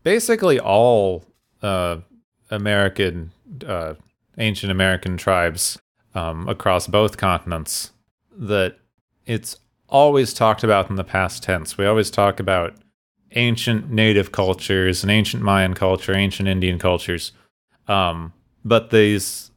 basically all uh, American, uh, ancient American tribes um, across both continents. That it's always talked about in the past tense. We always talk about ancient native cultures and ancient Mayan culture, ancient Indian cultures. Um, but these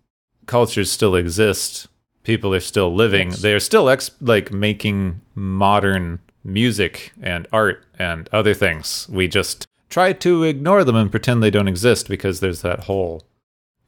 cultures still exist. People are still living. Yes. They are still ex- like making modern music and art and other things. We just try to ignore them and pretend they don't exist because there's that whole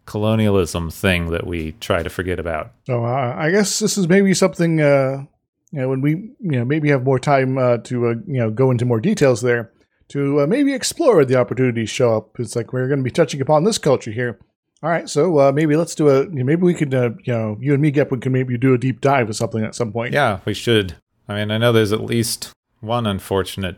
colonialism thing that we try to forget about. So uh, I guess this is maybe something uh, you know when we you know maybe have more time uh, to uh, you know go into more details there to uh, maybe explore the opportunities show up. It's like we're going to be touching upon this culture here. All right, so uh, maybe let's do a maybe we could uh, you know you and me Gep can maybe do a deep dive of something at some point. Yeah, we should. I mean, I know there's at least one unfortunate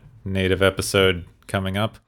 native episode coming up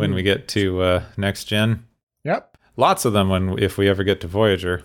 when we get to uh, next gen. Yep. Lots of them when if we ever get to Voyager.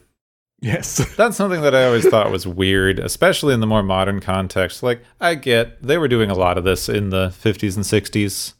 Yes. That's something that I always thought was weird, especially in the more modern context. Like, I get they were doing a lot of this in the 50s and 60s.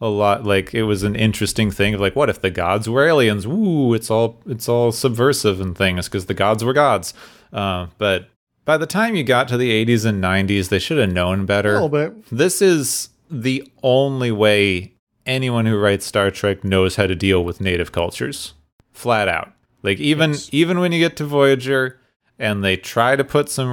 A lot like it was an interesting thing of like what if the gods were aliens? Ooh, it's all it's all subversive and things because the gods were gods. Uh, but by the time you got to the 80s and 90s, they should have known A better. little bit. This is the only way anyone who writes Star Trek knows how to deal with native cultures. Flat out. Like even Yes. even when you get to Voyager and they try to put some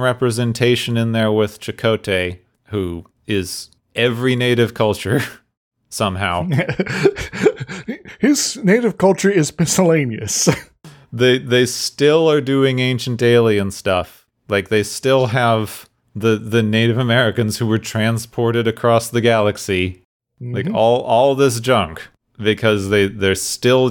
representation in there with Chakotay, who is every native culture somehow. His native culture is miscellaneous. they they still are doing ancient alien stuff. Like they still have the the Native Americans who were transported across the galaxy like all all this junk because they they're still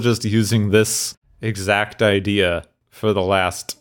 just using this exact idea for the last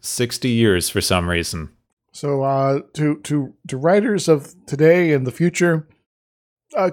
60 years for some reason So, uh, to to to writers of today and the future, uh,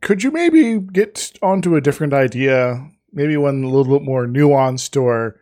could you maybe get onto a different idea? Maybe one a little bit more nuanced, or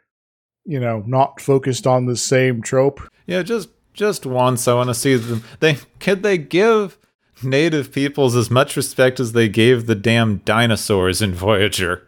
you know, not focused on the same trope. yeah just just once i want to see them they could they give native peoples as much respect as they gave the damn dinosaurs in voyager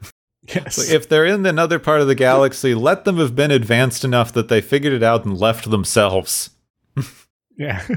Yes. Like, if they're in another part of the galaxy let them have been advanced enough that they figured it out and left themselves Yeah.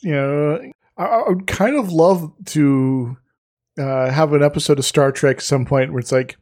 you know, I, I would kind of love to uh, have an episode of Star Trek at some point where it's like,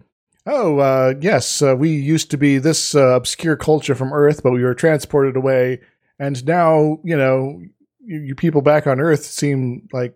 oh, uh, yes, uh, we used to be this uh, obscure culture from Earth, but we were transported away. And now, you know, you, you people back on Earth seem like,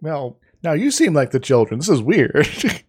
well, now you seem like the children. This is weird.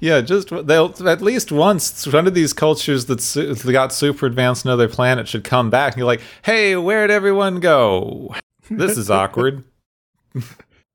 Yeah, just they'll at least once one of these cultures that su- got super advanced another planet should come back and you're like, "Hey, where'd everyone go? This is awkward.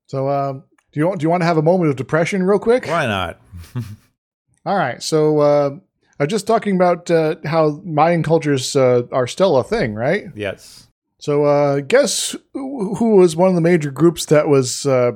so, um, do you want do you want to have a moment of depression real quick? Why not?" All right. So, uh, I was just talking about uh, how Mayan cultures uh, are still a thing, right? Yes. So, uh, guess who was one of the major groups that was, uh,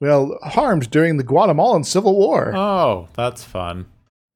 well, harmed during the Guatemalan Civil War? Oh, that's fun.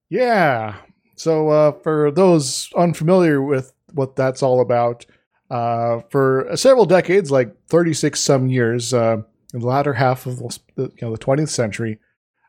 Yeah. So, uh, for those unfamiliar with what that's all about, uh, for several decades, like 36 some years, uh, in the latter half of the, you know, the 20th century,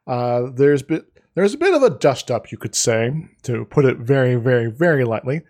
uh, there's been there's a bit of a dust up, you could say, to put it very, very, very lightly,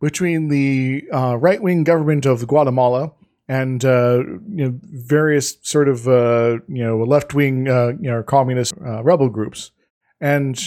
between the uh, right wing government of Guatemala and uh, you know various sort of uh, you know left wing uh, you know communist uh, rebel groups, and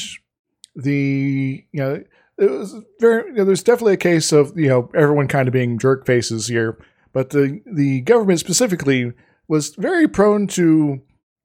the you know it was very you know, there's definitely a case of you know everyone kind of being jerk faces here, but the the government specifically was very prone to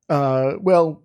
uh, well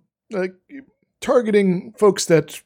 targeting folks that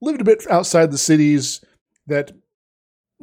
lived a bit outside the cities that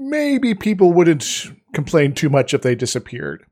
maybe people wouldn't complain too much if they disappeared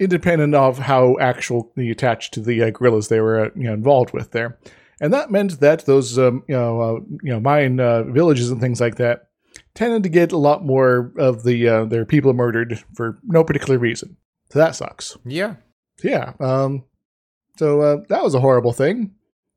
independent of how actually attached to the uh, guerrillas they were uh, you know involved with there and that meant that those um, you know uh, you know Mayan uh, villages and things like that tended to get a lot more of the uh, their people murdered for no particular reason so that sucks Yeah. yeah. Um, so uh, that was a horrible thing.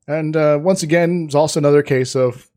And uh, once again, it's also another case of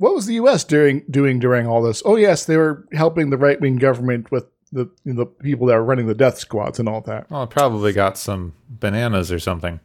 what was the U.S. doing doing during all this? Oh yes, they were helping the right wing government with the the people that were running the death squads and all that. Well, it probably got some bananas or something.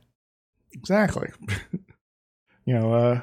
Exactly. you know, uh,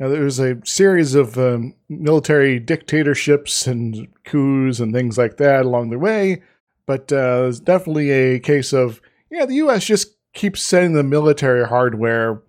now there was a series of um, military dictatorships and coups and things like that along the way, but uh, it's definitely a case of yeah, the U.S. just keeps sending the military hardware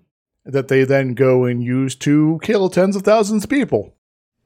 that they then go and use to kill tens of thousands of people.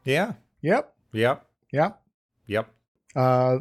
Yeah. Yep, Yep. yep. Yep. Uh,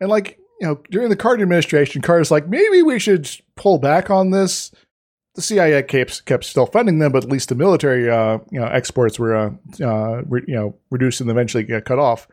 and like you know, during the Carter administration, Carter's like, maybe we should pull back on this. The CIA kept kept still funding them, but at least the military uh, you know exports were uh, uh, re- you know reduced and eventually got cut off.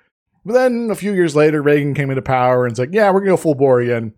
But then a few years later, Reagan came into power and it's like, yeah, we're gonna go full bore again.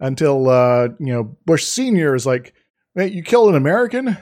Until uh, you know Bush Senior is like, hey, you killed an American,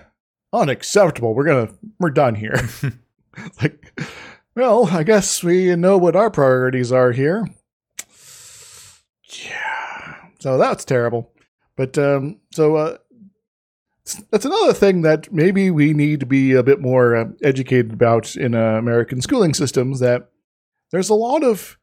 unacceptable. We're gonna we're done here. Like, well, I guess we know what our priorities are here. Yeah. So that's terrible. But um, so uh, that's another thing that maybe we need to be a bit more uh, educated about in uh, American schooling systems. That there's a lot of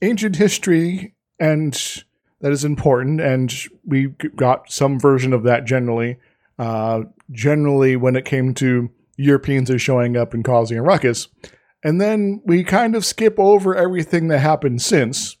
ancient history and that is important, and we got some version of that generally. Uh, generally, when it came to Europeans are showing up and causing a ruckus, and then we kind of skip over everything that happened since.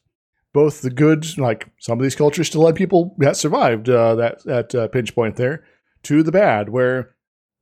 Both the good, like some of these cultures still had people that survived uh, that that uh, pinch point there, to the bad, where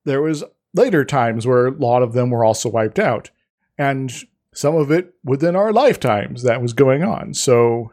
there was later times where a lot of them were also wiped out, and some of it within our lifetimes that was going on. So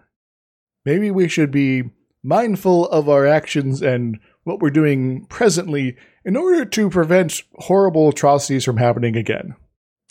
maybe we should be mindful of our actions and what we're doing presently in order to prevent horrible atrocities from happening again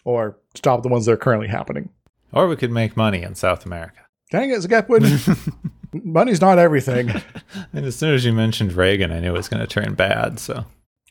or stop the ones that are currently happening. Or we could make money in South America. Dang it, Gepwin. Money's not everything. and as soon as you mentioned Reagan, I knew it was going to turn bad. So,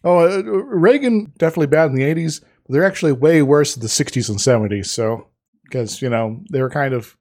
oh, uh, Reagan definitely bad in the '80s. But they're actually way worse in the '60s and '70s. So, because you know they were kind of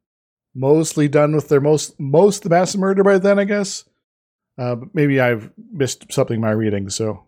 mostly done with their most most the mass murder by then, I guess. Uh, but maybe I've missed something in my reading. So,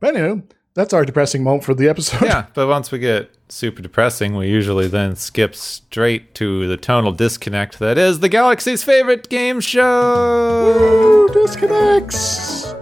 but anyway, that's our depressing moment for the episode. Yeah, but once we get super depressing, we usually then skip straight to the tonal disconnect that is the galaxy's favorite game show. Woo, disconnects.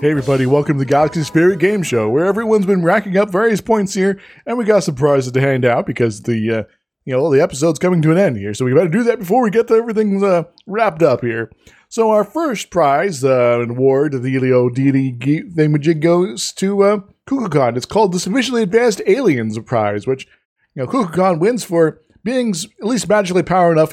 Hey everybody, welcome to the Galaxy's favorite game show, where everyone's been racking up various points here, and we got some prizes to hand out because the uh, you know the episode's coming to an end here, so we better do that before we get everything uh, wrapped up here. So our first prize, uh, award the Elio deity thingamajig goes to uh, Kukulkan. It's called the Sufficiently Advanced Aliens Prize, which you know Kukulkan wins for beings at least magically power enough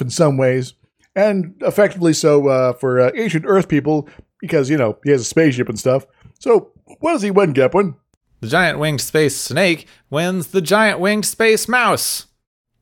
in some ways, and effectively so uh, for uh, ancient Earth people because, you know, he has a spaceship and stuff. So, what does he win, Gepwin? The giant winged space snake wins the giant winged space mouse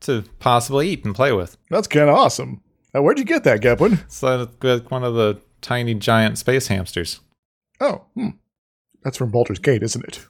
to possibly eat and play with. That's kind of awesome. Now, where'd you get that, Gepwin? So, with one of the tiny giant space hamsters. Oh, hmm. That's from Baldur's Gate, isn't it?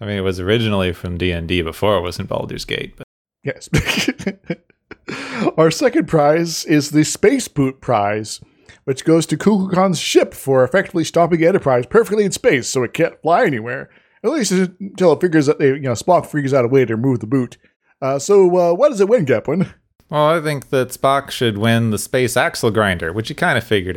I mean, it was originally from D&D before it was in Baldur's Gate. But. Yes. Our second prize is the Space Boot Prize which goes to Kukulkan's ship for effectively stopping Enterprise perfectly in space so it can't fly anywhere. At least until it figures out, you know, Spock figures out a way to remove the boot. Uh, so, uh, what does it win, Gepwin? Well, I think that Spock should win the space axle grinder, which he kind of figured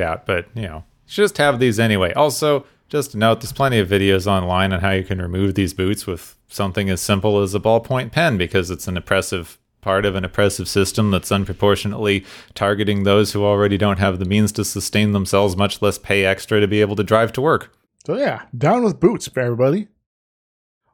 out, but, you know, just have these anyway. Also, just to note, there's plenty of videos online on how you can remove these boots with something as simple as a ballpoint pen because it's an oppressive part of an oppressive system that's unproportionately targeting those who already don't have the means to sustain themselves, much less pay extra to be able to drive to work. So, yeah, down with boots for everybody.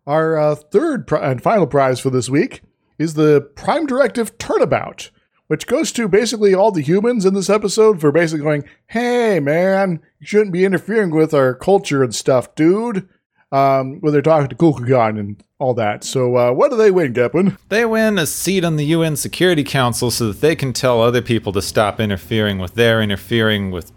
Our uh, third and final prize for this week is the Prime Directive Turnabout, which goes to basically all the humans in this episode for basically going, hey, man, you shouldn't be interfering with our culture and stuff, dude um, when they're talking to Kukulkan and all that. So, uh, what do they win, Gepwin? They win a seat on the UN Security Council so that they can tell other people to stop interfering with their interfering with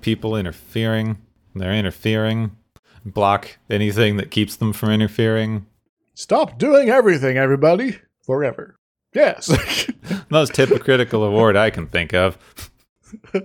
people interfering. They're interfering. Block anything that keeps them from interfering. Stop doing everything, everybody, forever. Yes. Most hypocritical award I can think of.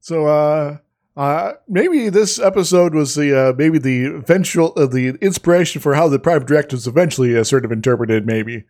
so, uh, uh, maybe this episode was the uh, maybe the eventual uh, the inspiration for how the Prime Directive's eventually uh, sort of interpreted, maybe,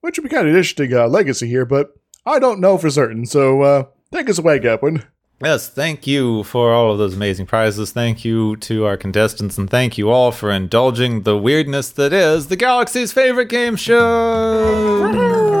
which would be kind of an interesting uh, legacy here, but I don't know for certain. So uh, take us away, Gepwin. Yes, thank you for all of those amazing prizes. Thank you to our contestants, and thank you all for indulging the weirdness that is the galaxy's favorite game show.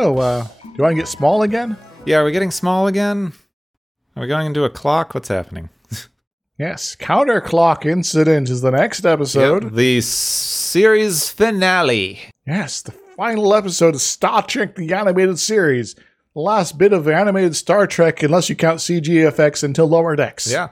So, uh, do you want to get small again? Yeah, are we getting small again? Are we going into a clock? What's happening? yes, counter clock incident is the next episode. Yep, the series finale. Yes, the final episode of Star Trek the Animated Series. The last bit of animated Star Trek, unless you count CG effects until Lower Decks. Yeah.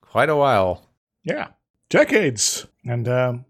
Quite a while. Yeah. Decades. And um,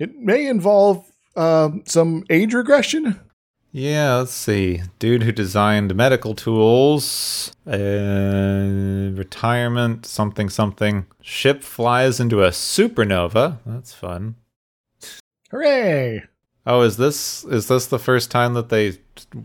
it may involve um, some age regression. Yeah, let's see. Dude who designed medical tools, uh, retirement, something, something. Ship flies into a supernova. That's fun. Hooray! Oh, is this is this the first time that they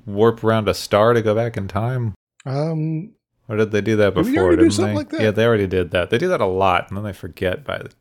warp around a star to go back in time? Um, Or did they do that before? didn't they? like that? Yeah, they already did that. They do that a lot, and then they forget by the.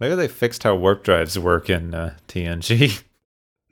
Maybe they fixed how warp drives work in uh, TNG.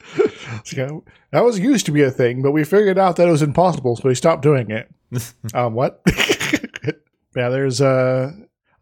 so that was used to be a thing, but we figured out that it was impossible, so we stopped doing it. um, what? yeah, there's uh,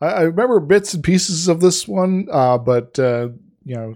I, I remember bits and pieces of this one, uh, but uh, you know,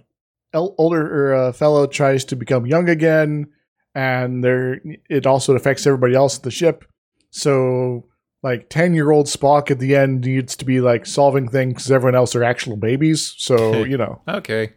el- older uh, fellow tries to become young again, and there it also affects everybody else at the ship. So, like, ten year old Spock at the end needs to be like solving things because everyone else are actual babies. So you know, okay,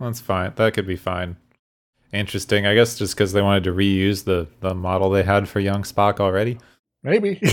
that's fine. That could be fine. Interesting. I guess just because they wanted to reuse the the model they had for young Spock already. maybe.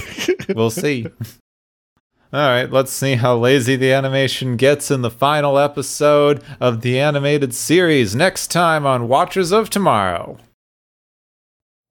We'll see. All right, let's see how lazy the animation gets in the final episode of the animated series next time on Watchers of Tomorrow.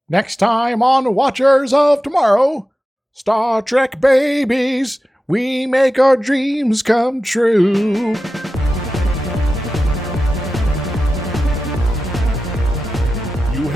Next time on Watchers of Tomorrow, Star Trek babies, we make our dreams come true.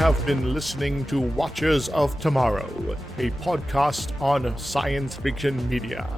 Have been listening to Watchers of Tomorrow, a podcast on science fiction media.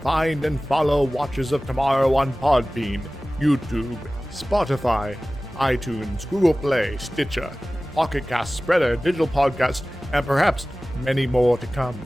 Find and follow Watchers of Tomorrow on Podbean, YouTube, Spotify, iTunes, Google Play, Stitcher, Pocket Cast, Spreaker, Digital Podcast, and perhaps many more to come.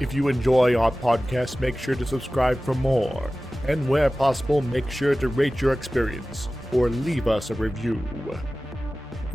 If you enjoy our podcast, make sure to subscribe for more. And where possible, make sure to rate your experience or leave us a review.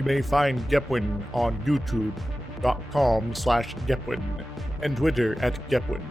You may find Gepwin on youtube.com slash Gepwin and Twitter at Gepwin.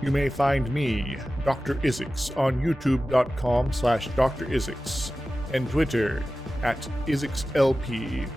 You may find me, Dr. Isix, on youtube.com slash Dr. Isix and Twitter at IsixLP.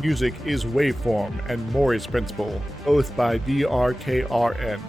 Music is Waveform and Maury's Principle, both by DRKRN.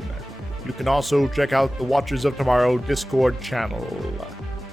You can also check out the Watchers of Tomorrow Discord channel.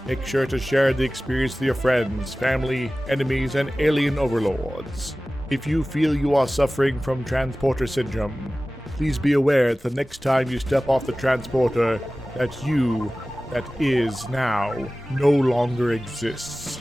Make sure to share the experience with your friends, family, enemies, and alien overlords. If you feel you are suffering from transporter syndrome, please be aware that the next time you step off the transporter, that you, that is now, no longer exists.